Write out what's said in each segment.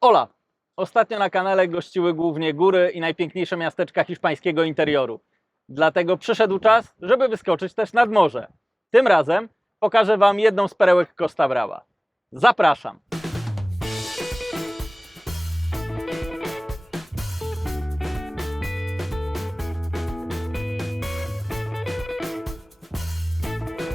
Ola, ostatnio na kanale gościły głównie góry i najpiękniejsze miasteczka hiszpańskiego interioru. Dlatego przyszedł czas, żeby wyskoczyć też nad morze. Tym razem pokażę Wam jedną z perełek Costa Brava. Zapraszam!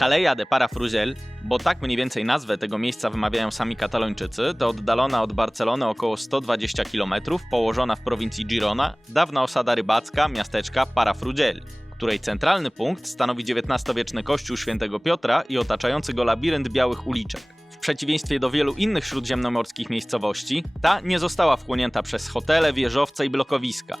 Caleja de Parafrugel, bo tak mniej więcej nazwę tego miejsca wymawiają sami katalończycy, to oddalona od Barcelony około 120 km, położona w prowincji Girona, dawna osada rybacka miasteczka Parafrugel, której centralny punkt stanowi XIX-wieczny kościół świętego Piotra i otaczający go labirynt białych uliczek. Przeciwieństwie do wielu innych śródziemnomorskich miejscowości, ta nie została wchłonięta przez hotele, wieżowce i blokowiska.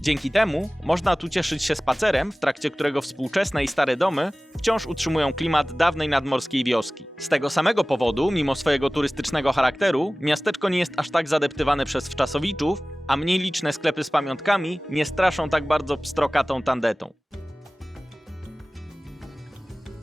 Dzięki temu można tu cieszyć się spacerem, w trakcie którego współczesne i stare domy wciąż utrzymują klimat dawnej nadmorskiej wioski. Z tego samego powodu, mimo swojego turystycznego charakteru, miasteczko nie jest aż tak zadeptywane przez wczasowiczów, a mniej liczne sklepy z pamiątkami nie straszą tak bardzo pstrokatą tandetą.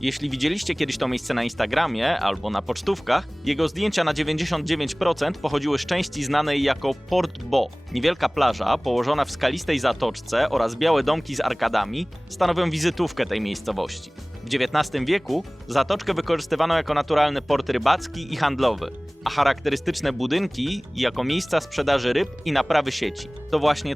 Jeśli widzieliście kiedyś to miejsce na Instagramie albo na pocztówkach, jego zdjęcia na 99% pochodziły z części znanej jako Port Bo. Niewielka plaża położona w skalistej zatoczce oraz białe domki z arkadami stanowią wizytówkę tej miejscowości. W XIX wieku zatoczkę wykorzystywano jako naturalny port rybacki i handlowy, a charakterystyczne budynki jako miejsca sprzedaży ryb i naprawy sieci. To właśnie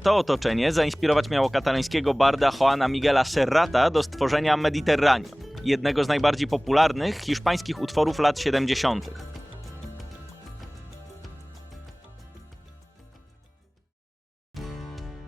to otoczenie zainspirować miało katalońskiego barda Joana Miguela Serrata do stworzenia Mediterranean jednego z najbardziej popularnych hiszpańskich utworów lat 70.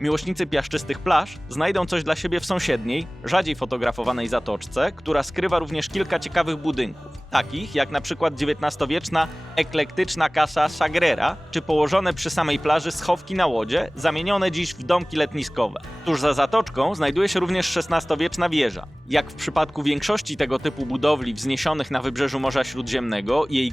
Miłośnicy piaszczystych plaż znajdą coś dla siebie w sąsiedniej, rzadziej fotografowanej zatoczce, która skrywa również kilka ciekawych budynków, takich jak na przykład XIX-wieczna eklektyczna Casa Sagrera, czy położone przy samej plaży schowki na łodzie, zamienione dziś w domki letniskowe. Tuż za zatoczką znajduje się również XVI-wieczna wieża. Jak w przypadku większości tego typu budowli wzniesionych na wybrzeżu Morza Śródziemnego, jej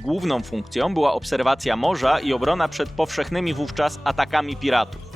główną funkcją była obserwacja morza i obrona przed powszechnymi wówczas atakami piratów.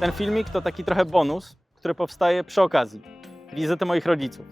Ten filmik to taki trochę bonus, który powstaje przy okazji wizyty moich rodziców.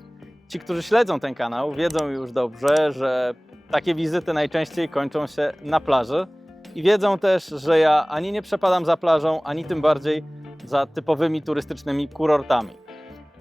Ci, którzy śledzą ten kanał, wiedzą już dobrze, że takie wizyty najczęściej kończą się na plaży i wiedzą też, że ja ani nie przepadam za plażą, ani tym bardziej za typowymi turystycznymi kurortami.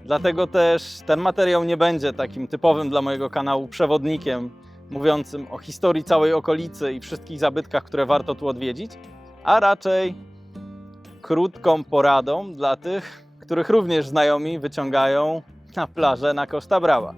Dlatego też ten materiał nie będzie takim typowym dla mojego kanału przewodnikiem mówiącym o historii całej okolicy i wszystkich zabytkach, które warto tu odwiedzić, a raczej krótką poradą dla tych, których również znajomi wyciągają na plażę na Costa Brava.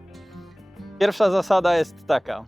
Pierwsza zasada jest taka: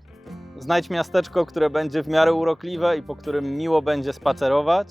znajdź miasteczko, które będzie w miarę urokliwe i po którym miło będzie spacerować,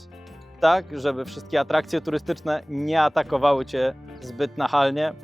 tak żeby wszystkie atrakcje turystyczne nie atakowały cię zbyt nachalnie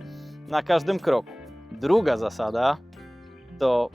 na każdym kroku. Druga zasada to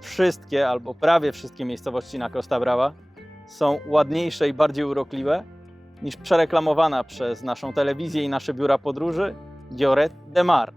wszystkie albo prawie wszystkie miejscowości na Costa Brava są ładniejsze i bardziej urokliwe niż przereklamowana przez naszą telewizję i nasze biura podróży Lloret de Mar.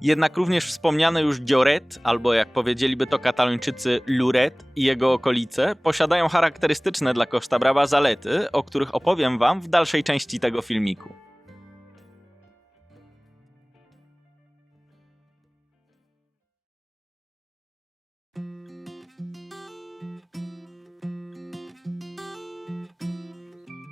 Jednak również wspomniane już Lloret, albo jak powiedzieliby to katalończycy Luret i jego okolice, posiadają charakterystyczne dla Costa Brava zalety, o których opowiem Wam w dalszej części tego filmiku.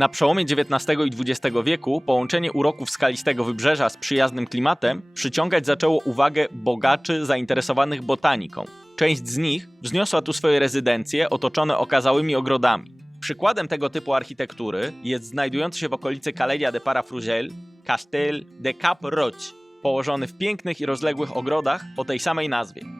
Na przełomie XIX i XX wieku połączenie uroków skalistego wybrzeża z przyjaznym klimatem przyciągać zaczęło uwagę bogaczy zainteresowanych botaniką. Część z nich wzniosła tu swoje rezydencje otoczone okazałymi ogrodami. Przykładem tego typu architektury jest znajdujący się w okolicy Caleja de Parafrugel Castel de Cap Roch, położony w pięknych i rozległych ogrodach o tej samej nazwie.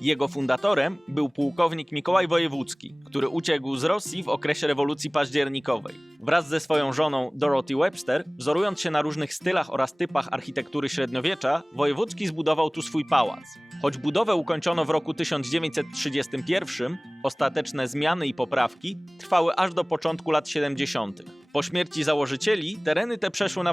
Jego fundatorem był pułkownik Mikołaj Wojewódzki, który uciekł z Rosji w okresie rewolucji październikowej. Wraz ze swoją żoną Dorothy Webster, wzorując się na różnych stylach oraz typach architektury średniowiecza, Wojewódzki zbudował tu swój pałac. Choć budowę ukończono w roku 1931, ostateczne zmiany i poprawki trwały aż do początku lat 70. Po śmierci założycieli tereny te przeszły na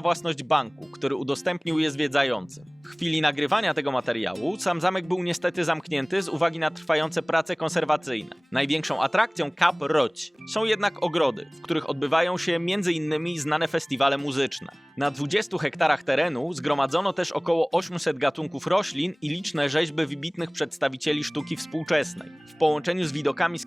własność banku, który udostępnił je zwiedzającym. W chwili nagrywania tego materiału sam zamek był niestety zamknięty z uwagi na trwające prace konserwacyjne. Największą atrakcją Kap Roć są jednak ogrody, w których odbywają się m.in. znane festiwale muzyczne. Na 20 hektarach terenu zgromadzono też około 800 gatunków roślin i liczne rzeźby wybitnych przedstawicieli sztuki współczesnej. W połączeniu z widokami z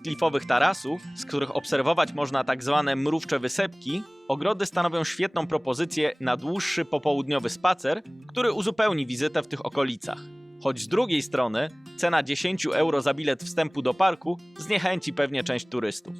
klifowych tarasów, z których obserwować można tak zwane mrówcze wysepki, ogrody stanowią świetną propozycję na dłuższy popołudniowy spacer, który uzupełni wizytę w tych okolicach. Choć z drugiej strony cena 10 euro za bilet wstępu do parku zniechęci pewnie część turystów.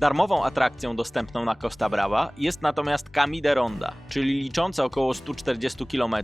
Darmową atrakcją dostępną na Costa Brava jest natomiast Cami de Ronda, czyli liczący około 140 km,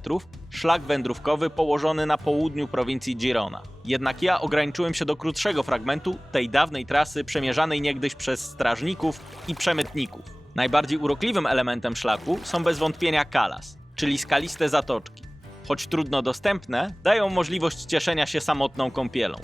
szlak wędrówkowy położony na południu prowincji Girona. Jednak ja ograniczyłem się do krótszego fragmentu tej dawnej trasy przemierzanej niegdyś przez strażników i przemytników. Najbardziej urokliwym elementem szlaku są bez wątpienia kalas, czyli skaliste zatoczki. Choć trudno dostępne, dają możliwość cieszenia się samotną kąpielą.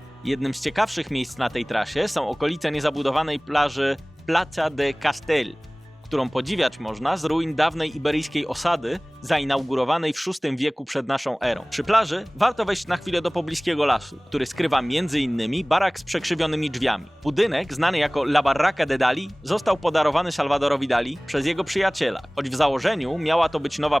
Jednym z ciekawszych miejsc na tej trasie są okolice niezabudowanej plaży Plaza de Castel, którą podziwiać można z ruin dawnej iberyjskiej osady zainaugurowanej w VI wieku przed naszą erą. Przy plaży warto wejść na chwilę do pobliskiego lasu, który skrywa m.in. barak z przekrzywionymi drzwiami. Budynek, znany jako La Barraca de Dali, został podarowany Salvadorowi Dali przez jego przyjaciela. Choć w założeniu miała to być nowa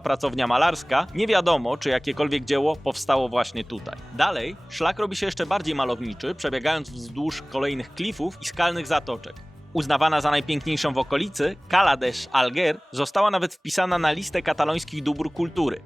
pracownia malarska, nie wiadomo, czy jakiekolwiek dzieło powstało właśnie tutaj. Dalej, szlak robi się jeszcze bardziej malowniczy, przebiegając wzdłuż kolejnych klifów i skalnych zatoczek. Uznawana za najpiękniejszą w okolicy, Cala des Alger została nawet wpisana na listę katalońskich dóbr kultury.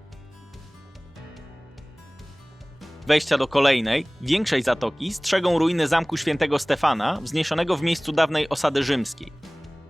Wejścia do kolejnej, większej zatoki strzegą ruiny zamku świętego Stefana, wzniesionego w miejscu dawnej osady rzymskiej.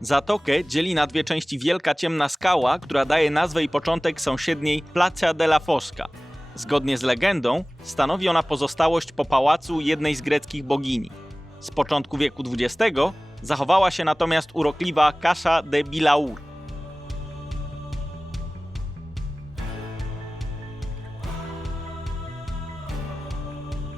Zatokę dzieli na dwie części wielka ciemna skała, która daje nazwę i początek sąsiedniej Plaza della Fosca. Zgodnie z legendą, stanowi ona pozostałość po pałacu jednej z greckich bogini. Z początku wieku XX zachowała się natomiast urokliwa Casa de Bilaur.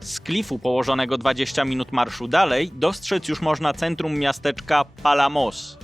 Z klifu położonego 20 minut marszu dalej dostrzec już można centrum miasteczka Palamos,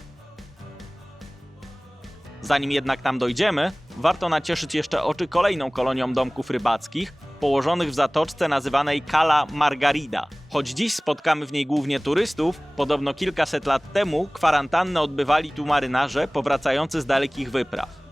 Zanim jednak tam dojdziemy, warto nacieszyć jeszcze oczy kolejną kolonią domków rybackich, położonych w zatoczce nazywanej Cala Margarida. Choć dziś spotkamy w niej głównie turystów, podobno kilkaset lat temu kwarantannę odbywali tu marynarze powracający z dalekich wypraw.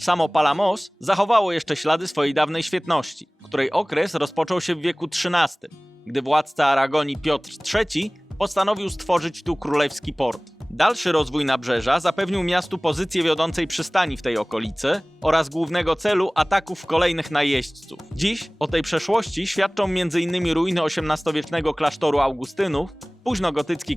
Samo Palamos zachowało jeszcze ślady swojej dawnej świetności, której okres rozpoczął się w wieku XIII, gdy władca Aragonii Piotr III postanowił stworzyć tu królewski port. Dalszy rozwój nabrzeża zapewnił miastu pozycję wiodącej przystani w tej okolicy oraz głównego celu ataków kolejnych najeźdźców. Dziś o tej przeszłości świadczą m.in. ruiny XVIII-wiecznego klasztoru Augustynów, późnogotycki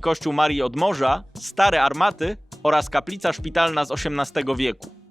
kościół Marii od Morza, stare armaty oraz kaplica szpitalna z XVIII wieku.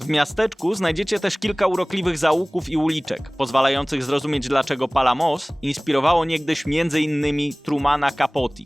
W miasteczku znajdziecie też kilka urokliwych zaułków i uliczek, pozwalających zrozumieć dlaczego Palamos inspirowało niegdyś m.in. Trumana Capote.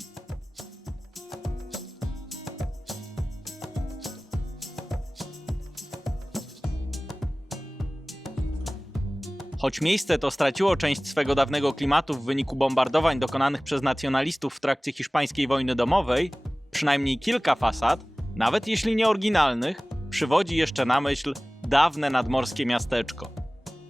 Choć miejsce to straciło część swego dawnego klimatu w wyniku bombardowań dokonanych przez nacjonalistów w trakcie hiszpańskiej wojny domowej, przynajmniej kilka fasad, nawet jeśli nie oryginalnych, przywodzi jeszcze na myśl dawne nadmorskie miasteczko.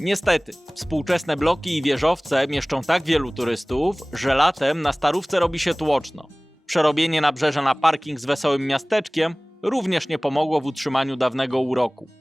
Niestety, współczesne bloki i wieżowce mieszczą tak wielu turystów, że latem na Starówce robi się tłoczno. Przerobienie nabrzeża na parking z wesołym miasteczkiem również nie pomogło w utrzymaniu dawnego uroku.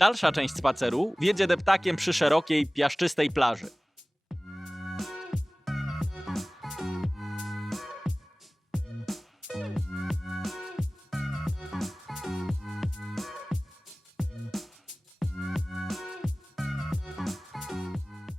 Dalsza część spaceru wiedzie deptakiem przy szerokiej, piaszczystej plaży.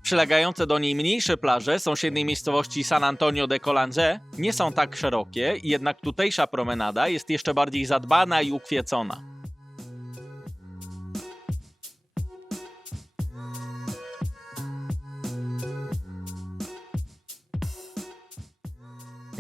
Przylegające do niej mniejsze plaże sąsiedniej miejscowości San Antonio de Colange nie są tak szerokie, jednak tutejsza promenada jest jeszcze bardziej zadbana i ukwiecona.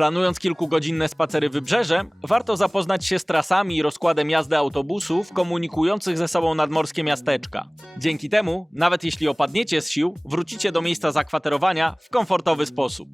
Planując kilkugodzinne spacery wybrzeżem, warto zapoznać się z trasami i rozkładem jazdy autobusów komunikujących ze sobą nadmorskie miasteczka. Dzięki temu, nawet jeśli opadniecie z sił, wrócicie do miejsca zakwaterowania w komfortowy sposób.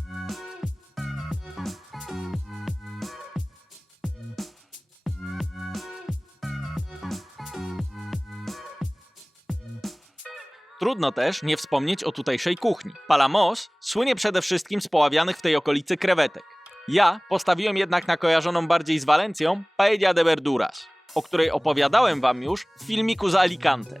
Trudno też nie wspomnieć o tutejszej kuchni. Palamos słynie przede wszystkim z poławianych w tej okolicy krewetek. Ja postawiłem jednak na kojarzoną bardziej z Walencją paella de verduras, o której opowiadałem wam już w filmiku z Alicante.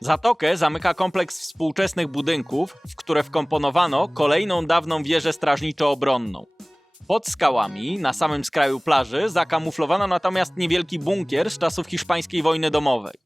Zatokę zamyka kompleks współczesnych budynków, w które wkomponowano kolejną dawną wieżę strażniczo-obronną. Pod skałami, na samym skraju plaży, zakamuflowano natomiast niewielki bunkier z czasów hiszpańskiej wojny domowej.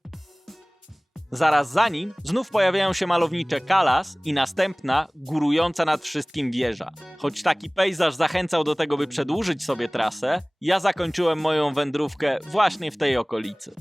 Zaraz za nim znów pojawiają się malownicze Kalas i następna, górująca nad wszystkim wieża. Choć taki pejzaż zachęcał do tego, by przedłużyć sobie trasę, ja zakończyłem moją wędrówkę właśnie w tej okolicy.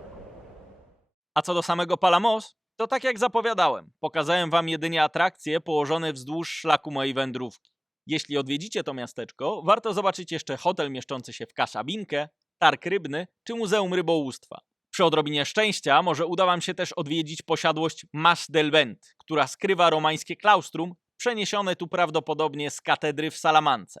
A co do samego Palamos, to tak jak zapowiadałem, pokazałem wam jedynie atrakcje położone wzdłuż szlaku mojej wędrówki. Jeśli odwiedzicie to miasteczko, warto zobaczyć jeszcze hotel mieszczący się w Kaszabinkę, targ rybny czy Muzeum Rybołówstwa. Przy odrobinie szczęścia może uda wam się też odwiedzić posiadłość Mas del Vent, która skrywa romańskie klaustrum, przeniesione tu prawdopodobnie z katedry w Salamance.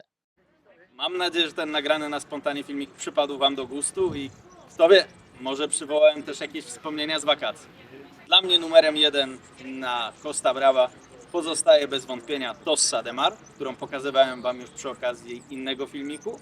Mam nadzieję, że ten nagrany na spontanie filmik przypadł Wam do gustu i kto wie, może przywołałem też jakieś wspomnienia z wakacji. Dla mnie numerem jeden na Costa Brava pozostaje bez wątpienia Tossa de Mar, którą pokazywałem Wam już przy okazji innego filmiku.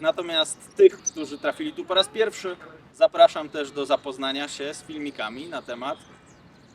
Natomiast tych, którzy trafili tu po raz pierwszy, zapraszam też do zapoznania się z filmikami na temat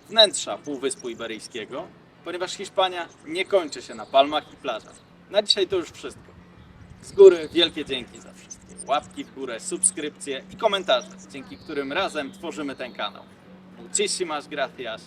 wnętrza Półwyspu Iberyjskiego, ponieważ Hiszpania nie kończy się na palmach i plażach. Na dzisiaj to już wszystko. Z góry wielkie dzięki za wszystkie łapki w górę, subskrypcje i komentarze, dzięki którym razem tworzymy ten kanał. Muchísimas gracias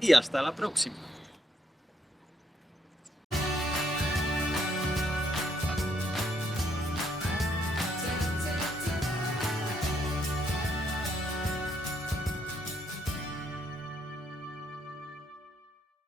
i hasta la próxima.